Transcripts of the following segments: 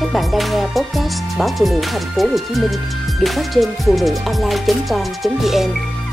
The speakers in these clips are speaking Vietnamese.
Các bạn đang nghe podcast báo phụ nữ thành phố Hồ Chí Minh được phát trên phụ nữ online.com.vn,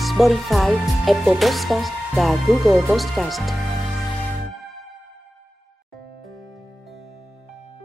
Spotify, Apple Podcast và Google Podcast.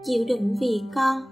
Chịu đựng vì con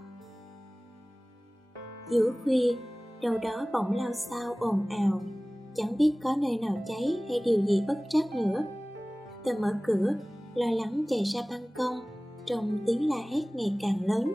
Giữa khuya, đâu đó bỗng lao sao ồn ào, chẳng biết có nơi nào cháy hay điều gì bất trắc nữa. Tôi mở cửa, lo lắng chạy ra ban công, trong tiếng la hét ngày càng lớn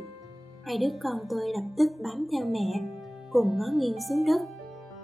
hai đứa con tôi lập tức bám theo mẹ, cùng ngó nghiêng xuống đất.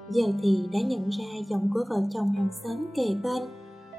Giờ thì đã nhận ra giọng của vợ chồng hàng xóm kề bên,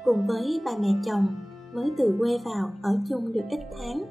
cùng với bà mẹ chồng mới từ quê vào ở chung được ít tháng.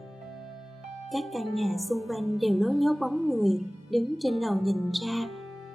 Các căn nhà xung quanh đều lố nhố bóng người đứng trên lầu nhìn ra,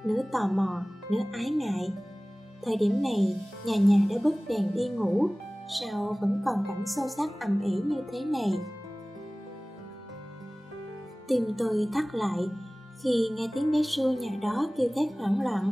nửa tò mò, nửa ái ngại. Thời điểm này, nhà nhà đã bớt đèn đi ngủ, sao vẫn còn cảnh sâu sắc ầm ĩ như thế này? Tim tôi thắt lại, khi nghe tiếng bé su nhà đó kêu thét hoảng loạn,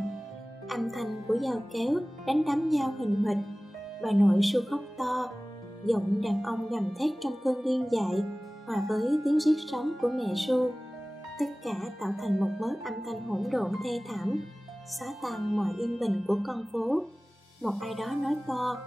âm thanh của dao kéo đánh đấm nhau hình hịch. bà nội su khóc to, giọng đàn ông gầm thét trong cơn điên dại, hòa với tiếng giết sống của mẹ su. Tất cả tạo thành một mớ âm thanh hỗn độn thê thảm, xóa tan mọi yên bình của con phố. Một ai đó nói to,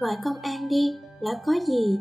gọi công an đi, lỡ có gì.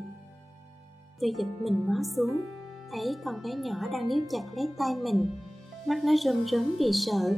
Tôi giật mình ngó xuống thấy con bé nhỏ đang níu chặt lấy tay mình. Mắt nó rơm rớm vì sợ.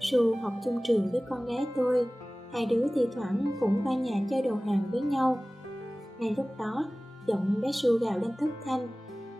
Su học chung trường với con gái tôi, hai đứa thì thoảng cũng qua nhà chơi đồ hàng với nhau. Ngay lúc đó, giọng bé su gào lên thất thanh.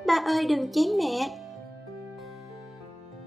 Ba ơi, đừng chém mẹ.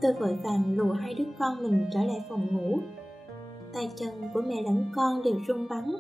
Tôi vội vàng lùa hai đứa con mình trở lại phòng ngủ. Tay chân của mẹ lẫn con đều run bắn,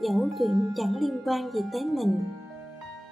dẫu chuyện chẳng liên quan gì tới mình.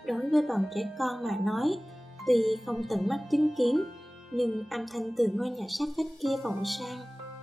Đối với bọn trẻ con mà nói Tuy không tận mắt chứng kiến, nhưng âm thanh từ ngôi nhà sát vách kia vọng sang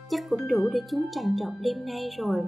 chắc cũng đủ để chúng trằn trọc đêm nay rồi.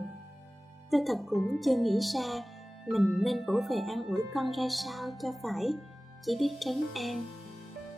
Tôi thật cũng chưa nghĩ ra mình nên vỗ về an ủi con ra sao cho phải, chỉ biết trấn an.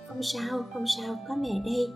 Không sao, không sao, có mẹ đây,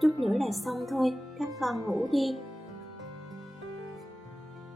chút nữa là xong thôi, các con ngủ đi.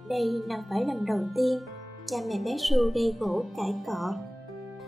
Đây nào phải lần đầu tiên cha mẹ bé Su gây gỗ cãi cọ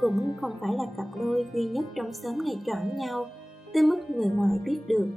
cũng không phải là cặp đôi duy nhất trong xóm này chọn nhau, tới mức người ngoài biết được.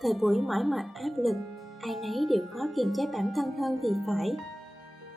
Thời buổi mỏi mệt áp lực, ai nấy đều khó kiềm chế bản thân hơn thì phải.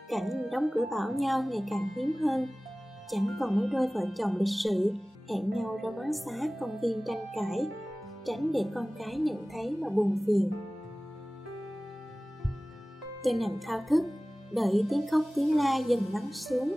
Cảnh đóng cửa bảo nhau ngày càng hiếm hơn, chẳng còn mấy đôi vợ chồng lịch sự, hẹn nhau ra quán xá công viên tranh cãi, tránh để con cái nhận thấy mà buồn phiền. Tôi nằm thao thức, đợi tiếng khóc tiếng la dần lắng xuống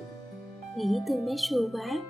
nghĩ thương bé Su quá.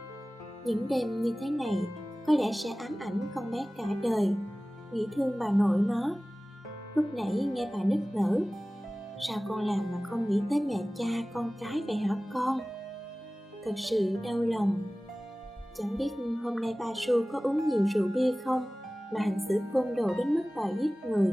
Những đêm như thế này, có lẽ sẽ ám ảnh con bé cả đời. Nghĩ thương bà nội nó. Lúc nãy nghe bà nức nở. Sao con làm mà không nghĩ tới mẹ cha, con cái vậy hả con? Thật sự đau lòng. Chẳng biết hôm nay ba su có uống nhiều rượu bia không, mà hành xử côn đồ đến mức đòi giết người.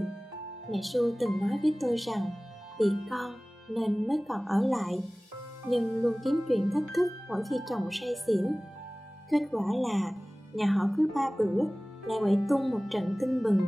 Mẹ su từng nói với tôi rằng, vì con nên mới còn ở lại nhưng luôn kiếm chuyện thách thức mỗi khi chồng say xỉn. Kết quả là nhà họ cứ ba bữa lại quậy tung một trận tưng bừng.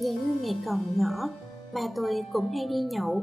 Những ngày còn nhỏ ba tôi cũng hay đi nhậu.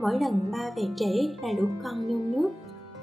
Mỗi lần ba về trễ là lũ con nhung nước.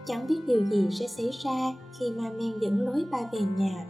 Chẳng biết điều gì sẽ xảy ra khi ma men dẫn lối ba về nhà.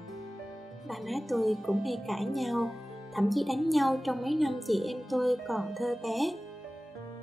Ba má tôi cũng hay cãi nhau, thậm chí đánh nhau trong mấy năm chị em tôi còn thơ bé.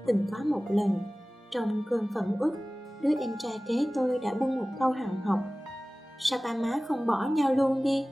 Từng có một lần trong cơn phẫn uất, đứa em trai kế tôi đã buông một câu hằng học. Sao ba má không bỏ nhau luôn đi,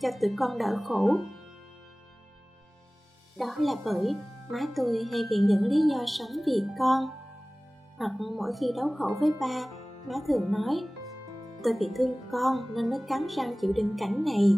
cho tụi con đỡ khổ. Đó là bởi má tôi hay viện dẫn lý do sống vì con. Hoặc mỗi khi đấu khẩu với ba, má thường nói Tôi vì thương con nên mới cắn răng chịu đựng cảnh này.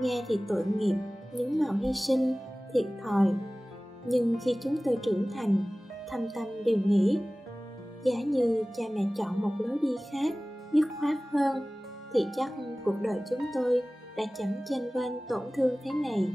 Nghe thì tội nghiệp, những màu hy sinh, thiệt thòi. Nhưng khi chúng tôi trưởng thành, thâm tâm đều nghĩ. Giá như cha mẹ chọn một lối đi khác, dứt khoát hơn, thì chắc cuộc đời chúng tôi đã chẳng chênh vênh tổn thương thế này.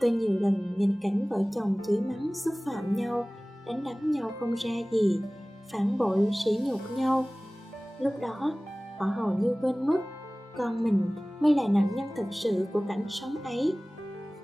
Tôi nhiều lần nhìn cảnh vợ chồng chửi mắng xúc phạm nhau, đánh đấm nhau không ra gì, phản bội, sỉ nhục nhau. Lúc đó, họ hầu như quên mất, con mình mới là nạn nhân thực sự của cảnh sống ấy.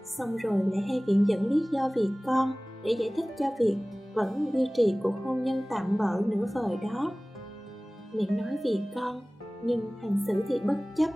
Xong rồi lại hay viện dẫn lý do vì con để giải thích cho việc vẫn duy trì cuộc hôn nhân tạm bỡ nửa vời đó. Miệng nói vì con, nhưng hành xử thì bất chấp.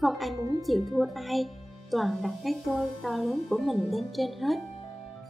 Không ai muốn chịu thua ai, toàn đặt cái tôi to lớn của mình lên trên hết.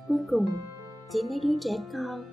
Cuối cùng, chỉ mấy đứa trẻ con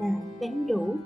là gánh đủ.